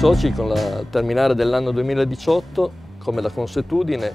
soci con il terminare dell'anno 2018, come da consuetudine,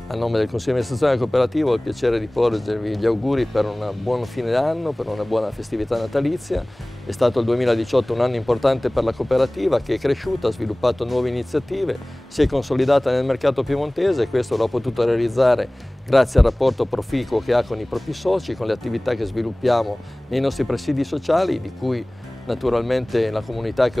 a nome del Consiglio di amministrazione della cooperativa ho il piacere di porgervi gli auguri per un buon fine anno, per una buona festività natalizia. È stato il 2018 un anno importante per la cooperativa che è cresciuta, ha sviluppato nuove iniziative, si è consolidata nel mercato piemontese e questo l'ho potuto realizzare grazie al rapporto proficuo che ha con i propri soci, con le attività che sviluppiamo nei nostri presidi sociali, di cui naturalmente la comunità che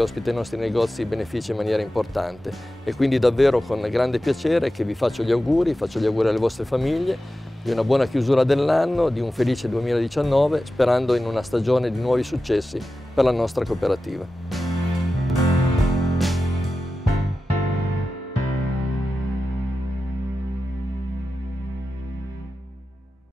ospita i nostri negozi beneficia in maniera importante e quindi davvero con grande piacere che vi faccio gli auguri, faccio gli auguri alle vostre famiglie di una buona chiusura dell'anno, di un felice 2019 sperando in una stagione di nuovi successi per la nostra cooperativa.